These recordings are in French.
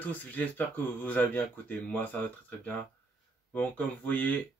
tous, j'espère que vous allez bien. Écoutez, moi ça va très très bien. Bon, comme vous voyez,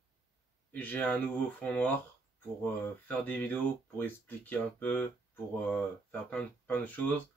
j'ai un nouveau fond noir pour euh, faire des vidéos, pour expliquer un peu, pour euh, faire plein de, plein de choses.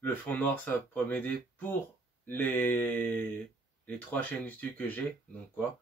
Le fond noir, ça pourrait m'aider pour les, les trois chaînes YouTube que j'ai. Donc quoi.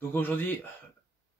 Donc aujourd'hui,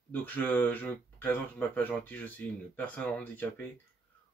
donc je, je me présente, je m'appelle Gentil, je suis une personne handicapée.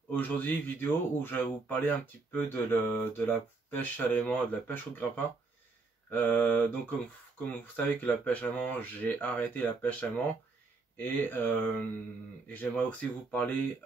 Aujourd'hui, vidéo où je vais vous parler un petit peu de, le, de la pêche à l'aimant de la pêche au grappin. Euh, donc comme, vous savez que la pêche à l'aimant, j'ai arrêté la pêche à l'aimant. Et, euh, j'aimerais aussi vous parler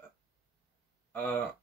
à,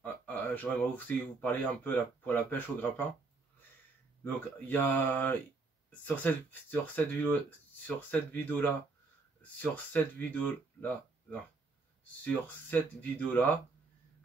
j'aimerais aussi vous parler un peu pour la pêche au grappin. Donc il y a sur cette sur cette vidéo sur cette vidéo là sur cette vidéo là non, sur cette vidéo là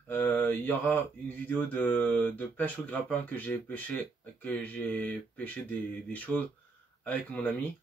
euh, il y aura une vidéo de, pêche au grappin que j'ai pêché que j'ai pêché des, choses avec mon ami.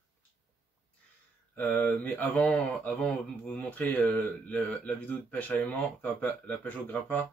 Euh, mais avant avant vous montrer euh, la vidéo de pêche à l'aimant enfin la pêche au grappin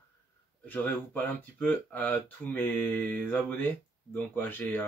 j'aurais vous parler un petit peu à tous mes abonnés. Donc ouais, j'ai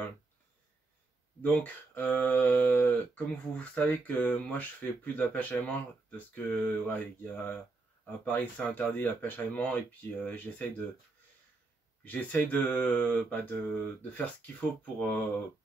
donc, comme vous savez que moi je fais plus de la pêche à l'aimant parce que il y a à Paris c'est interdit la pêche à l'aimant et puis euh, j'essaye de j'essaye de, bah, de, de faire ce qu'il faut pour euh,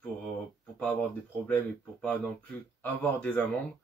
pour pour pas avoir des problèmes et pour pas non plus avoir des amendes.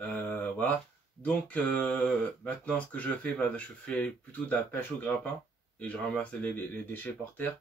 Euh, voilà. Donc euh, maintenant ce que je fais, bah, je fais plutôt de la pêche au grappin et je ramasse les, les, déchets par terre.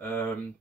Euh,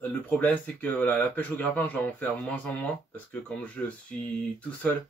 le problème, c'est que la pêche au grappin, je vais en faire moins en moins parce que comme je suis tout seul,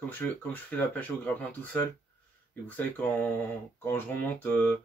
comme je, comme je fais la pêche au grappin tout seul, et vous savez, quand, quand je remonte, euh,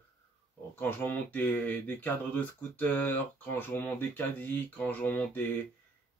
quand je remonte des, des, cadres de scooter, quand je remonte des caddies, quand je remonte des,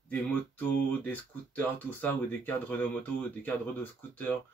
des motos, des scooters, tout ça, ou des cadres de moto, des cadres de scooter,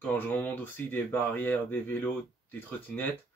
quand je remonte aussi des barrières, des vélos, des trottinettes,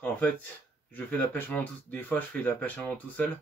en fait, je fais la pêche tout, des fois je fais la pêche tout seul.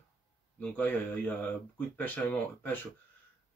Donc ouais, il, y a, il y a beaucoup de pêche, à, pêche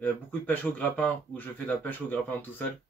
a beaucoup de pêche au grappin où je fais de la pêche au grappin tout seul.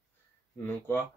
Donc quoi.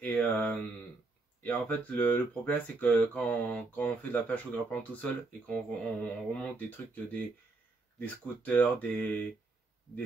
Et, euh, et en fait le, problème c'est que quand, quand on fait de la pêche au grappin tout seul et qu'on on, remonte des trucs des, des scooters, des,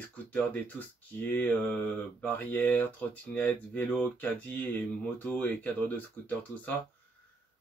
scooters, des tout ce qui est euh, barrière, trottinette, vélo, caddie et moto et cadre de scooter, tout ça,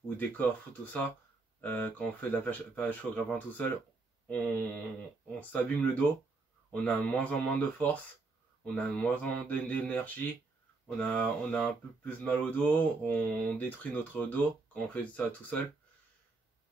ou des coffres, tout ça, euh, quand on fait de la pêche, pêche au grappin tout seul, on, on s'abîme le dos, on a moins en moins de force, on a moins en moins d'énergie, on a, un peu plus mal au dos, on détruit notre dos quand on fait ça tout seul.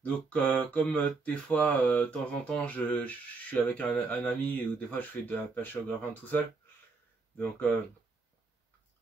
Donc euh, comme euh, des fois, euh, de temps en temps, je, suis avec un, ami ou des fois je fais de la pêche au grappin tout seul. Donc,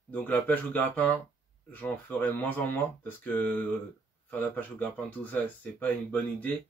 donc la pêche au grappin, j'en ferai moins en moins parce que faire la pêche au grappin tout seul, c'est pas une bonne idée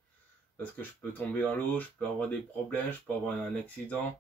parce que je peux tomber dans l'eau, je peux avoir des problèmes, je peux avoir un accident,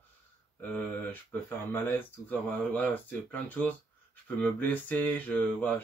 euh, je peux faire un malaise, tout ça, voilà, c'est plein de choses. Je peux me blesser, je, voilà,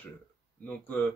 donc euh,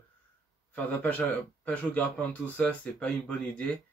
faire de la pêche, au grappin tout ça, c'est pas une bonne idée.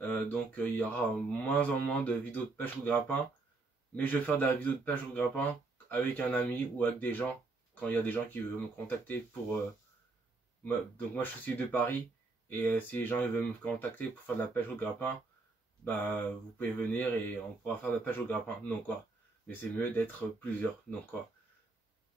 Euh, donc il y aura moins en moins de vidéos de pêche au grappin, mais je vais faire de la de pêche au grappin avec un ami ou avec des gens quand il y a des gens qui veulent me contacter pour donc moi je suis de Paris et euh, si les gens veulent me contacter pour faire de la pêche au grappin, bah vous pouvez venir et on pourra faire de la pêche au grappin. Non quoi. Mais c'est mieux d'être plusieurs. Quoi.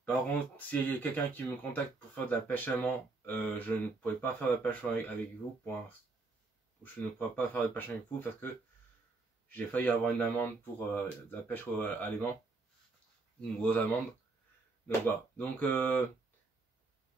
Par contre, s'il y a quelqu'un qui me contacte pour faire de la pêche à euh, je ne pourrais pas faire de la pêche avec vous. Je ne pourrais pas faire de pêche avec vous parce que j'ai failli avoir une amende pour euh, la pêche à l'aimant. Une grosse amende. Donc voilà. Donc, euh,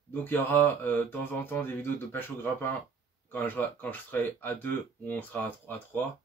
donc il y aura euh, de temps en temps des vidéos de pêche au grappin quand je, serai à 2 ou on sera à 3.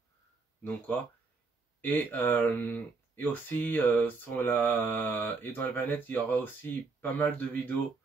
Donc quoi. Et, euh, et aussi euh, sur la et dans la planète il y aura aussi pas mal de vidéos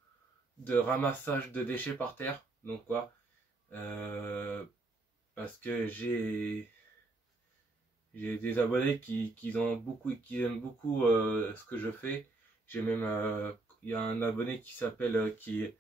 de ramassage de déchets par terre. Donc quoi. Euh, parce que j'ai j'ai des abonnés qui, qui ont beaucoup qui aiment beaucoup ce que je fais. J'ai même il y a un abonné qui s'appelle qui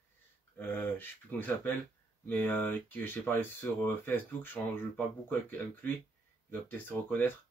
je sais plus comment il s'appelle mais euh, que j'ai parlé sur euh, Facebook, je, parle beaucoup avec, lui, il va peut-être se reconnaître.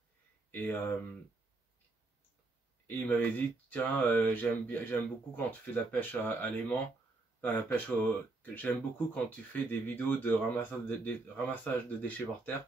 Et, euh, et il m'avait dit, tiens, j'aime beaucoup quand tu fais de la pêche à, l'aimant, la pêche j'aime beaucoup quand tu fais des vidéos de ramassage de, ramassage de déchets par terre.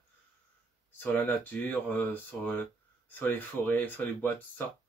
sur la nature, sur, sur les forêts, sur les bois, tout ça.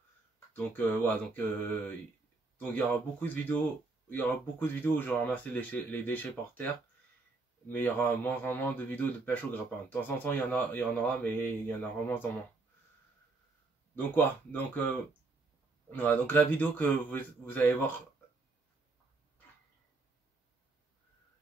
Donc voilà, donc donc il y aura beaucoup de vidéos, il y aura beaucoup de vidéos où je vais ramasser les déchets par terre, mais il y aura moins vraiment de vidéos de pêche au grappin. De temps en temps il y en a, y en aura, mais il y en a vraiment en moins. Donc quoi, donc voilà, donc la vidéo que vous, vous allez voir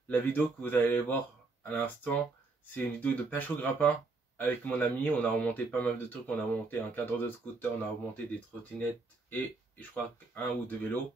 La vidéo que vous allez voir à l'instant, c'est une vidéo de pêche au grappin avec mon ami. On a remonté pas mal de trucs. On a remonté un cadre de scooter, on a remonté des trottinettes et, je crois un ou deux vélos.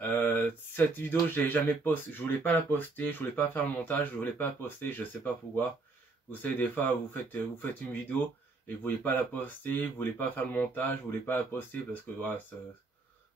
Euh, cette vidéo, je l'ai jamais postée. Je voulais pas la poster, je voulais pas faire le montage, je voulais pas la poster, je sais pas pourquoi. Vous savez, des fois, vous faites, une vidéo et vous voulez pas la poster, vous voulez pas faire le montage, vous voulez pas la poster parce que voilà,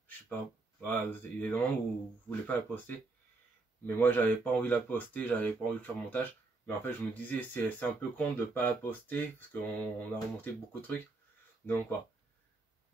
je sais pas, voilà, il des moments où vous voulez pas la poster. Mais moi, j'avais pas envie de la poster, j'avais pas envie de faire montage. Mais en fait, je me disais, c'est un peu con de pas la poster, parce qu'on a remonté beaucoup de trucs. Donc, quoi.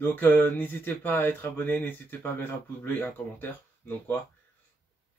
Donc, euh, n'hésitez pas à être abonné, n'hésitez pas à mettre un pouce bleu et un commentaire. Donc, quoi.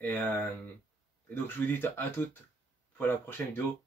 Et, euh, donc, je vous dis à toutes pour la prochaine vidéo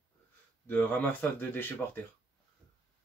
de ramassage de déchets par terre.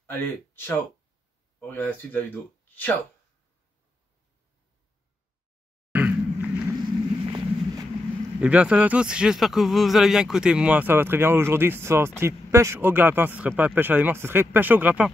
Allez, ciao. On regarde la suite de la vidéo. Ciao Et eh bien salut à tous, j'espère que vous allez bien côté moi ça va très bien aujourd'hui sorti pêche au grappin, ce serait pas pêche à l'aimant, ce serait pêche au grappin.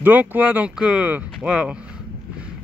Donc quoi donc euh, voilà.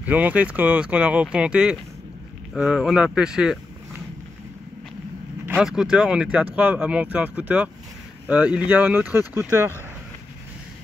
Je vais vous montrer ce qu'on a remonté. Euh, on a pêché un scooter, on était à trois à monter un scooter. Euh, il y a un autre scooter,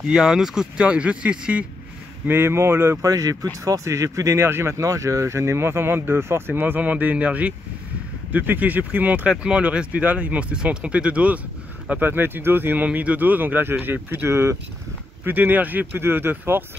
il y a un autre scooter juste ici. Mais le problème j'ai plus de force et j'ai plus d'énergie maintenant, je, n'ai moins en moins de force et moins en moins d'énergie. Depuis que j'ai pris mon traitement, le Respital, ils se sont trompés de dose. À pas mettre une dose, ils m'ont mis deux doses. Donc là, j'ai plus de plus d'énergie, plus de, force.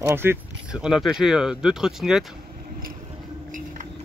Ensuite, on a pêché euh, deux trottinettes.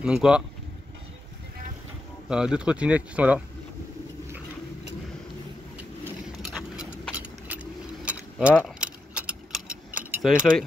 Donc quoi Deux trottinettes qui sont là. Voilà. Salut, salut.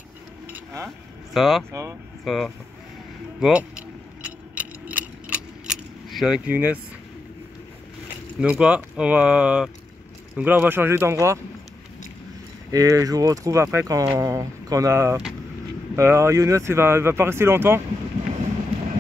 Hein? Ça va? Ça va Ça va. Bon je suis avec Younes. Donc quoi, on va... Donc là on va changer d'endroit. Et je vous retrouve après quand, on a... Alors Younes il va, va pas rester longtemps.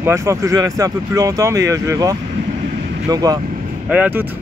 Moi je pense que je vais rester un peu plus longtemps mais euh, je vais voir. Donc voilà. Allez à toutes.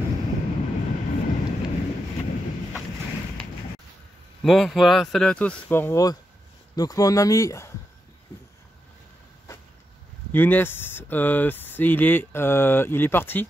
Bon voilà, salut à tous. Bon, donc mon ami Younes, euh, il est, euh, il est parti.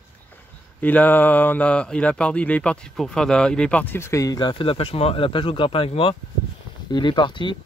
Il a, on a, il a parti, il est parti pour faire, de il est parti parce qu'il a fait de la pêche, la pêche au grappin avec moi. Il est parti.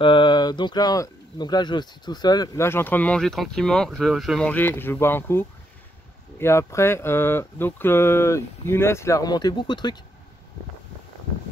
Euh, donc là, donc là, je suis tout seul. Là, je suis en train de manger tranquillement. Je, vais manger, je vais boire un coup. Et après, euh, donc euh, Younes, il a remonté beaucoup de trucs.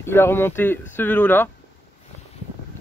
Il a remonté ce vélo là,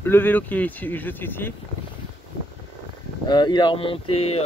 le vélo qui est juste ici, il a remonté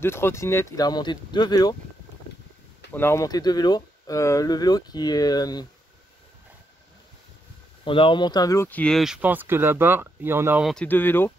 deux trottinettes, il a remonté deux vélos. On a remonté deux vélos. Euh, le vélo qui est... on a remonté un vélo qui est, je pense que là-bas, on a remonté deux vélos.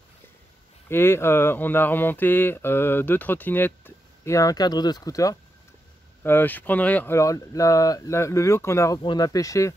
Et on a remonté deux trottinettes et un cadre de scooter. je prendrai alors le vélo qu'on a on a pêché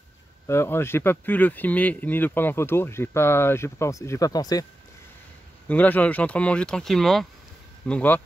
j'ai pas pu le filmer ni le prendre en photo j'ai pas pas pas pensé donc là, je suis en train de manger tranquillement. Donc voilà.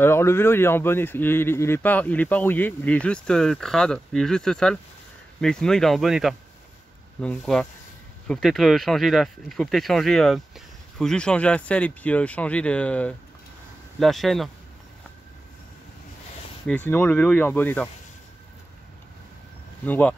Alors le vélo, il est en bon. Il, est pas, il est pas rouillé. Il est juste euh, crade. Il est juste sale. Mais sinon, il est en bon état. Donc voilà. Il faut peut-être euh, changer la. Il faut peut-être changer. Euh, faut juste changer la selle et puis changer la chaîne. Mais sinon, le vélo, il est en bon état. Donc voilà.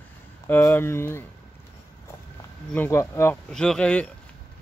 donc voilà. Alors,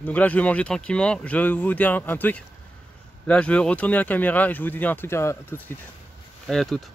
donc là, je vais manger tranquillement. Je vais vous dire un, truc. Là, je vais retourner la caméra et je vous dire un truc à, tout de suite. Allez, à toutes.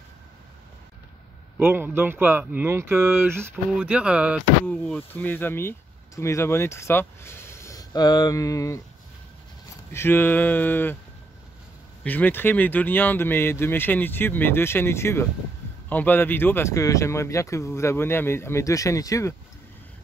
Bon, donc quoi Donc, euh, juste pour vous dire à tous, mes amis, tous mes abonnés, tout ça, euh, je, je mettrai mes deux liens de mes, de mes chaînes YouTube, mes deux chaînes YouTube, en bas de la vidéo parce que j'aimerais bien que vous vous abonnez à mes, à mes deux chaînes YouTube.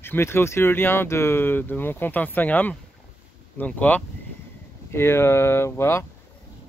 Je mettrai aussi le lien de, de mon compte Instagram donc quoi et euh, voilà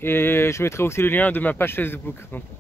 et je mettrai aussi le lien de ma page Facebook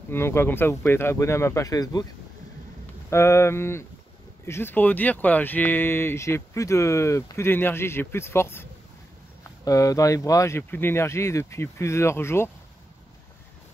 donc, comme ça vous pouvez être abonné à ma page Facebook euh, juste pour vous dire quoi, j'ai plus de plus d'énergie, j'ai plus de force euh, dans les bras, j'ai plus d'énergie depuis plusieurs jours.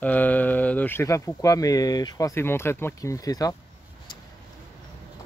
Euh, je sais pas pourquoi, mais je crois que c'est mon traitement qui me fait ça.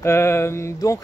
Euh, donc,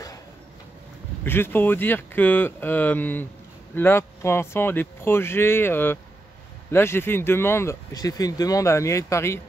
juste pour vous dire que là, pour l'instant, les projets, là, j'ai fait une demande, j'ai fait une demande à la mairie de Paris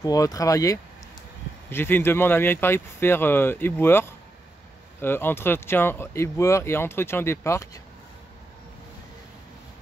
pour travailler. J'ai fait une demande à la mairie de Paris pour faire éboueur, entretien éboueur et entretien des parcs.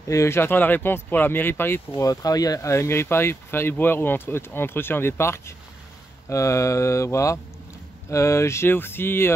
Et j'attends la réponse pour la mairie Paris pour euh, travailler à la mairie Paris pour faire éboueur ou entretien des parcs. Euh, voilà. Euh, j'ai aussi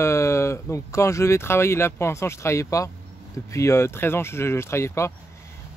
donc quand je vais travailler là pour l'instant je travaillais pas depuis 13 ans je, ne travaillais pas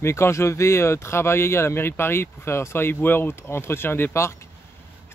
mais quand je vais travailler à la mairie de Paris pour faire soit éboueur ou entretien des parcs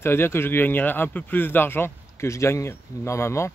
c'est à dire que je gagnerai un peu plus d'argent que je gagne normalement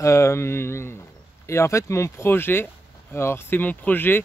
et en fait mon projet alors c'est mon projet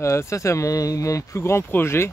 euh, ça, c'est mon, plus grand projet.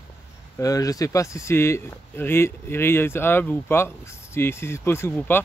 Euh, je ne sais pas si c'est réalisable ou pas, si, c'est possible ou pas.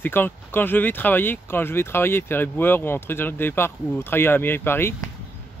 C'est quand, quand je vais travailler, quand je vais travailler, faire éboueur ou entretien des parcs ou travailler à la mairie Paris,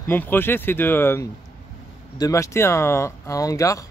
mon projet c'est de, de m'acheter un, hangar,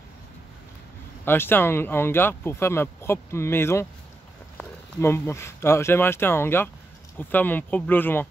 acheter un, hangar pour faire ma propre maison. J'aimerais acheter un hangar pour faire mon propre logement.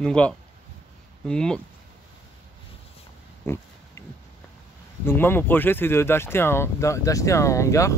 Donc voilà. Donc, moi mon projet c'est d'acheter un hangar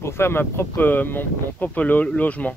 pour faire mon, propre logement.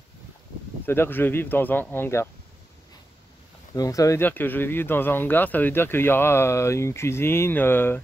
C'est-à-dire que je vais vivre dans un hangar. Donc ça veut dire que je vais vivre dans un hangar, ça veut dire qu'il y aura euh, une cuisine, euh,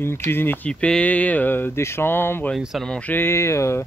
une cuisine équipée, euh, des chambres, une salle à manger,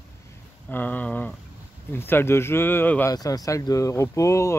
une salle de jeu, une salle de repos,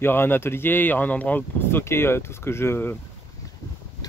il y aura un atelier, il y aura un endroit pour stocker tout ce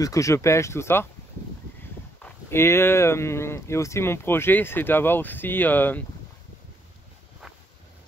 que je pêche, tout ça. Et, euh, aussi mon projet c'est d'avoir aussi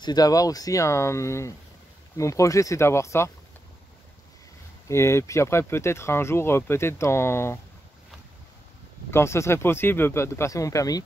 c'est d'avoir aussi un mon projet c'est d'avoir ça. Et puis après peut-être un jour, peut-être dans quand ce serait possible de passer mon permis.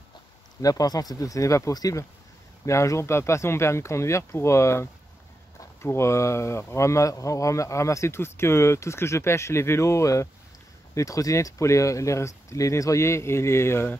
Là pour l'instant ce n'est pas possible. Mais un jour passer mon permis de conduire pour pour euh, ramasser tout ce que tout ce que je pêche, les vélos, euh, les trottinettes pour les, les, nettoyer et les euh,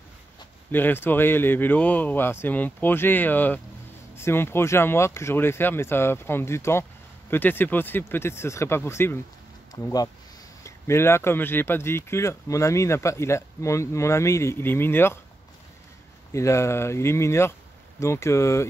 les restaurer, les vélos. Voilà, c'est mon projet, c'est mon projet à moi que je voulais faire, mais ça va prendre du temps. Peut-être c'est possible, peut-être ce serait pas possible. Donc voilà. Mais là, comme je n'ai pas de véhicule, mon ami n'a pas, il mon, ami il est, mineur, il, est mineur, donc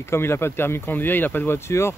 comme il n'a pas de permis de conduire, il n'a pas de voiture,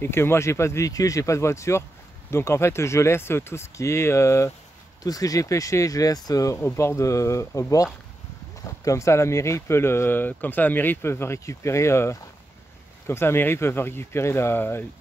et que moi j'ai pas de véhicule, j'ai pas de voiture. Donc en fait je laisse tout ce qui est euh, tout ce que j'ai pêché, je laisse euh, au bord. Comme ça la mairie peut le comme ça la mairie peut récupérer euh, comme ça la mairie peut récupérer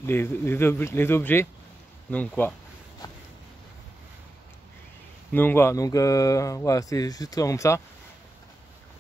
les, objets. Donc quoi. Donc voilà, donc voilà, c'est juste comme ça.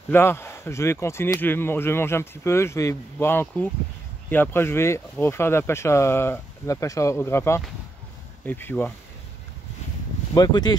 Là, je vais continuer, je vais, manger un petit peu, je vais boire un coup. Et après je vais refaire la pêche au grappin. Et puis voilà. Bon écoutez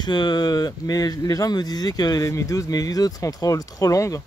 mais les gens me disaient que mes vidéos mes vidéos sont trop longues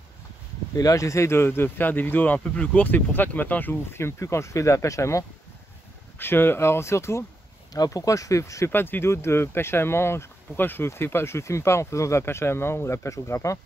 et là j'essaye de, faire des vidéos un peu plus courtes. C'est pour ça que maintenant je vous filme plus quand je fais de la pêche à aimant alors surtout pourquoi je fais je fais pas de vidéos de pêche à aimant pourquoi je fais pas je filme pas en faisant de la pêche à aimant ou la pêche au grappin?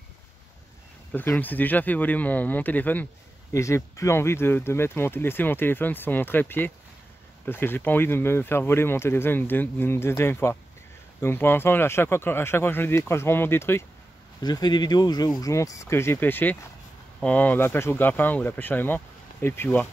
Parce que je me suis déjà fait voler mon, téléphone et j'ai plus envie de, mettre laisser mon téléphone sur mon trépied parce que j'ai pas envie de me faire voler mon téléphone une, deuxième fois. Donc pour l'instant, à chaque fois, à chaque fois que je, quand je remonte des trucs, je fais des vidéos où je, où je montre ce que j'ai pêché en la pêche au grappin ou la pêche à l'aimant et puis voilà.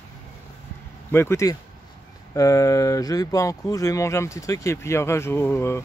Bon écoutez, euh, je vais boire un coup, je vais manger un petit truc et puis après je, euh,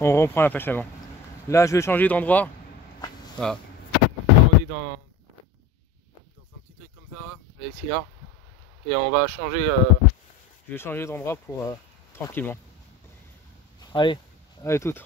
on reprend la pêche à l'aimant. Là je vais changer d'endroit. Voilà. On est dans ici là et on va changer euh, je vais changer d'endroit pour tranquillement allez allez toutes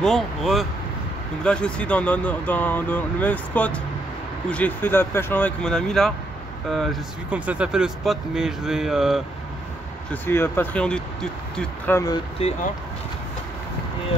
bon re donc là je suis dans, le même spot où j'ai fait de la pêche en avec mon ami là euh, je suis comme ça s'appelle le spot mais je vais je suis patron du, du, tram T1 et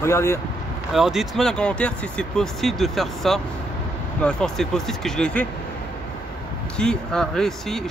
regardez Alors dites-moi dans les commentaires si c'est possible de faire ça. Non, je pense que c'est possible que je l'ai fait. Qui a réussi?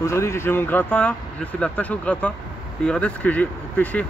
Aujourd'hui j'ai mon grappin là, je fais de la pêche au grappin. Et regardez ce que j'ai pêché.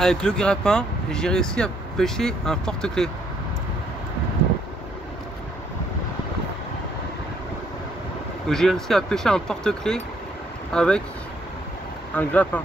Avec le grappin, j'ai réussi à pêcher un porte-clés. j'ai réussi à pêcher un porte-clés avec un grappin.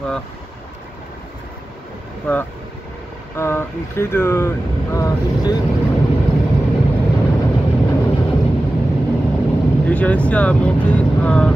Voilà. Voilà. une clé de. une clé. Et j'ai réussi à monter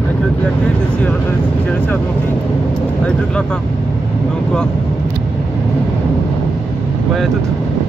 avec le, la clé, j'ai réussi à monter avec le grappin. Donc quoi. Ouais, tout.